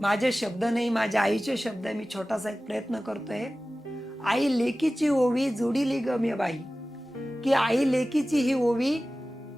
माझे शब्द नाही माझ्या आईचे शब्द आहे. मी छोटासा एक प्रयत्न करतोय. आई लेकीची ओवी जोडीली ग मी बाई. की आई लेकीची ही ओवी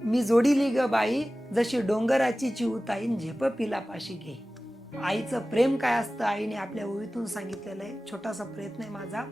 मी जोडीली ग बाई जशी डोंगराची चिवताईन झेप पिला पाशी घे. आईचं प्रेम काय असतं आईने आपल्या ओवीतून सांगितलेलं आहे. छोटासा प्रयत्न आहे माझा.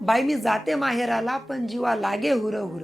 बाई मी जाते माहेराला पण जीवा लागे हुर हुर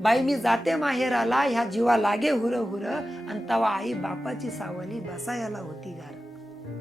बाई मी जाते माहेराला ह्या जीवा लागे हुर हुर आणि तवा आई बापाची सावली बसायला होती गार.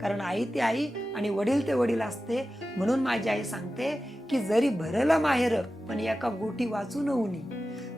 कारण आई ती आई आणि वडील ते वडील असते. म्हणून माझी आई सांगते की जरी भरलं माहेर पण एका गोटी वाचून उनी.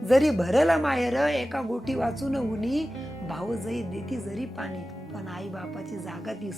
जरी भरलं माहेर एका गोटी वाचून उनी. भाऊ जई देती जरी पाणी पण आई बापाची जागा ती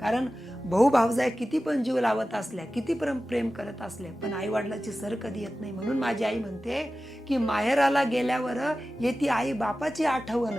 कारण भाऊ भाऊजाई किती पण जीव लावत असल्या किती पण प्रेम करत असल्या पण आई वडिलाची सर कधी येत नाही. म्हणून माझी आई म्हणते की माहेराला गेल्यावर येती आई बापाची आठवण.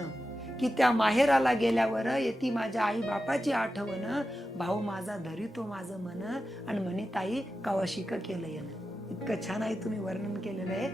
की त्या माहेराला गेल्यावर येती माझ्या आई बापाची आठवण भाऊ माझा धरितो माझं मन आणि म्हणे ताई कवाशिक केलं यानं. इतकं छान आहे तुम्ही वर्णन केलेलं आहे.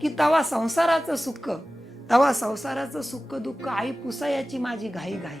की तवा संसाराचं सुख तवा संसाराचं सुख दुःख आई पुसायाची माझी घाई घाई.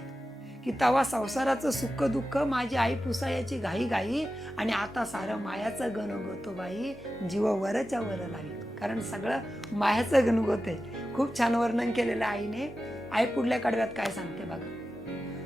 की तवा संसाराचं सुख दुःख माझी आई पुसायाची घाई घाई आणि आता सारं मायाचं गणगोतो बाई जीव वरच्या वर लागेल. कारण सगळं मायाचं गणगोत आहे. खूप छान वर्णन केलेलं आईने. आई पुढल्या कडव्यात काय सांगते बघा?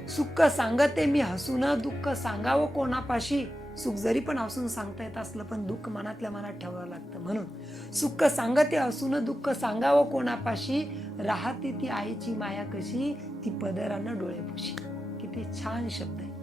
सुख सांगते मी हसून दुःख सांगावं कोणापाशी? सुख जरी पण हसून सांगता येत असलं पण दुःख मनातल्या मनात ठेवावं लागतं. म्हणून सुख सांगते हसून दुःख सांगावं कोणापाशी? राहते ती आईची माया कशी? ती पदरानं डोळे पुशी. किती छान शब्द आहे.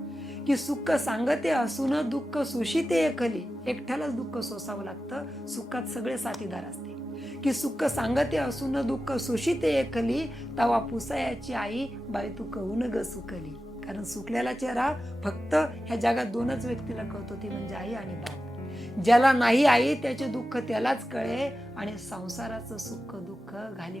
की सुख सांगते असून दुःख सोशिते एकली. एकट्यालाच दुःख सोसावं लागतं. सुखात सगळे साथीदार असते की सुख सांगते असून दुःख सुशीते एकली. तवा पुसायाची आई बाई तू कहून ग सुकली. कारण सुकलेला चेहरा फक्त ह्या जगात दोनच व्यक्तीला कळतो ती म्हणजे आई आणि बाप. ज्याला नाही आई त्याचे दुःख त्यालाच कळे आणि संसाराचं सुख दुःख घाली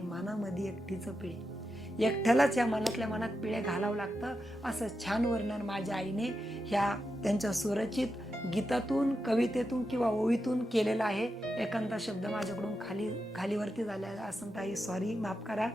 मनामध्ये एकटीचं पिळे. एकट्यालाच या मनातल्या मनात पिळे घालावं लागतं. असं छान वर्णन माझ्या आईने ह्या त्यांच्या स्वरचित गीतातून कवितेतून किंवा ओळीतून केलेला आहे. एखादा शब्द माझ्याकडून खाली खालीवरती झाला असं ताई सॉरी माफ करा.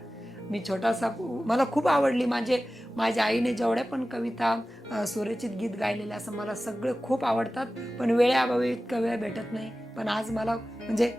मी छोटासा मला खूप आवडली. माझे माझ्या आईने जेवढ्या पण कविता सुरचित गीत गायलेले असं मला सगळे खूप आवडतात. पण वेळेअभावी इतका वेळ भेटत नाही. पण आज मला म्हणजे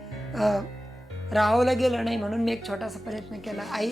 राहावलं गेलं नाही म्हणून मी एक छोटासा प्रयत्न केला. आई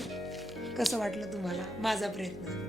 कसं वाटलं तुम्हाला? माझा प्रयत्न.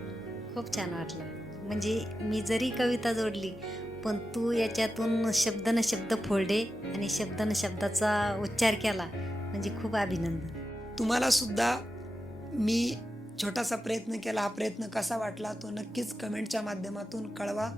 खूप छान वाटलं. म्हणजे मी जरी कविता जोडली पण तू याच्यातून शब्द न शब्द फोडले आणि शब्द न शब्दाचा उच्चार केला म्हणजे खूप अभिनंदन. तुम्हाला सुद्धा मी छोटासा प्रयत्न केला हा प्रयत्न कसा वाटला तो नक्कीच कमेंटच्या माध्यमातून कळवा.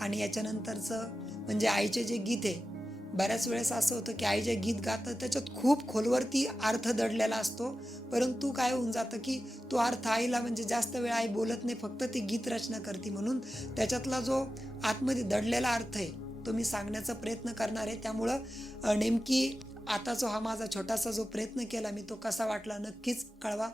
आणि याच्यानंतरचं म्हणजे आईचे जे गीत आहे बऱ्याच वेळेस असं होतं की आई जे गीत गातं त्याच्यात खूप खोलवरती अर्थ दडलेला असतो. परंतु काय होऊन जातं की तो अर्थ आईला म्हणजे जास्त वेळ आई बोलत नाही फक्त ती गीत रचना करते. म्हणून त्याच्यातला जो आतमध्ये दडलेला अर्थ आहे तो मी सांगण्याचा प्रयत्न करणार आहे. त्यामुळं नेमकी आता जो हा माझा छोटासा जो प्रयत्न केला मी तो कसा वाटला नक्कीच कळवा.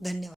धन्यवाद.